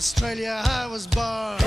Australia I was born.